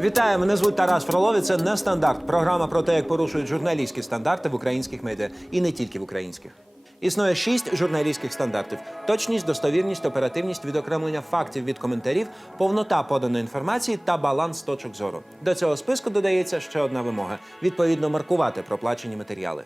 Вітаю, мене звуть Тарас Фролов. Це не стандарт. Програма про те, як порушують журналістські стандарти в українських медіа і не тільки в українських. Існує шість журналістських стандартів: точність, достовірність, оперативність, відокремлення фактів від коментарів, повнота поданої інформації та баланс точок зору. До цього списку додається ще одна вимога: відповідно маркувати проплачені матеріали.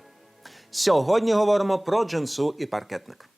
Сьогодні говоримо про джинсу і паркетник.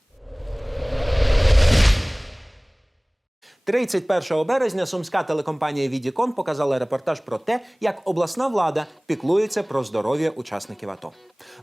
31 березня сумська телекомпанія Відікон показала репортаж про те, як обласна влада піклується про здоров'я учасників АТО.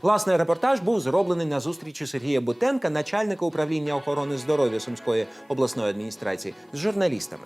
Власне, репортаж був зроблений на зустрічі Сергія Бутенка, начальника управління охорони здоров'я Сумської обласної адміністрації, з журналістами.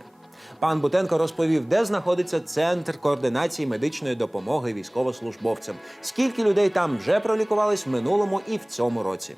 Пан Бутенко розповів, де знаходиться центр координації медичної допомоги військовослужбовцям, скільки людей там вже пролікувались в минулому і в цьому році.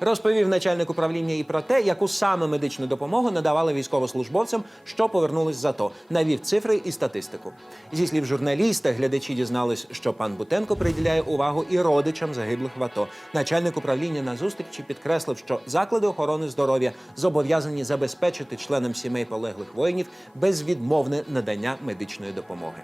Розповів начальник управління і про те, яку саме медичну допомогу надавали військовослужбовцям, що повернулись з АТО. Навів цифри і статистику. Зі слів журналіста, глядачі дізнались, що пан Бутенко приділяє увагу і родичам загиблих в АТО. Начальник управління на зустрічі підкреслив, що заклади охорони здоров'я зобов'язані забезпечити членам сімей полеглих воїнів безвідмовне надання медичної допомоги.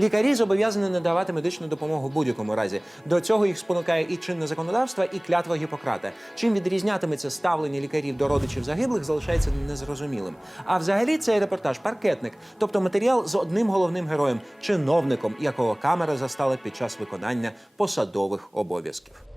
Лікарі зобов'язані надавати медичну допомогу будь-якому разі. До цього їх спонукає і чинне законодавство, і клятва Гіппократа. Чим відрізнятиметься ставлення лікарів до родичів загиблих, залишається незрозумілим. А взагалі цей репортаж паркетник, тобто матеріал з одним головним героєм, чиновником, якого камера застала під час виконання посадових обов'язків.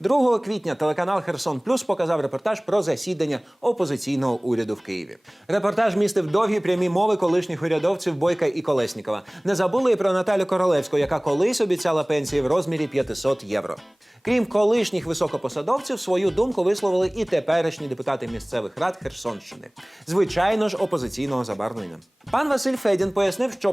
2 квітня телеканал Херсон Плюс показав репортаж про засідання опозиційного уряду в Києві. Репортаж містив довгі прямі мови колишніх урядовців Бойка і Колеснікова. Не забули і про Наталю Королевську, яка колись обіцяла пенсії в розмірі 500 євро. Крім колишніх високопосадовців, свою думку висловили і теперішні депутати місцевих рад Херсонщини. Звичайно ж, опозиційного забарвлення. Пан Василь Федін пояснив, що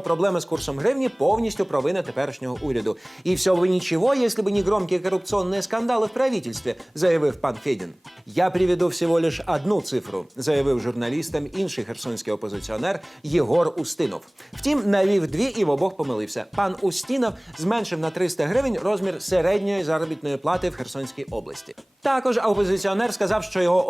проблеми з курсом гривні повністю провина теперішнього уряду. І все бы ничего, если бы не громкие коррупционные скандалы в правительстве, заявив пан Федін. Я приведу всего лишь одну цифру, заявив журналістам інший херсонський опозиціонер Єгор Устинов. Втім, навів дві і в обох помилився. Пан Устінов зменшив на 300 гривень розмір середньої заробітної плати в Херсонській області. Також опозиціонер сказав, що його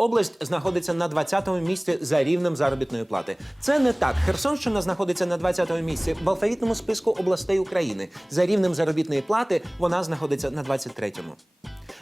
область знаходиться на 20-му місці за рівнем заробітної плати. Це не так. Херсонщина знаходиться на 20-му місці в алфавітному списку областей України. За рівнем заробітної плати вона знаходиться на 23-му.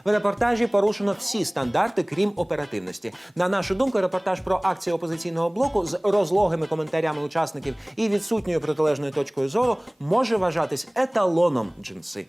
В репортажі порушено всі стандарти, крім оперативності. На нашу думку, репортаж про акції опозиційного блоку з розлогими коментарями учасників і відсутньою протилежною точкою зору може вважатись еталоном джинси.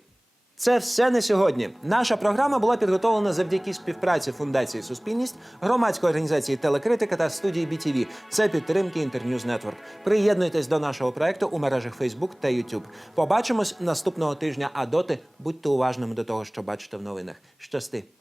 Це все на сьогодні. Наша програма була підготовлена завдяки співпраці Фундації Суспільність, громадської організації Телекритика та студії BTV. Це підтримки Інтерньюз Нетворк. Приєднуйтесь до нашого проекту у мережах Facebook та YouTube. Побачимось наступного тижня. А доти будьте уважними до того, що бачите в новинах. Щасти!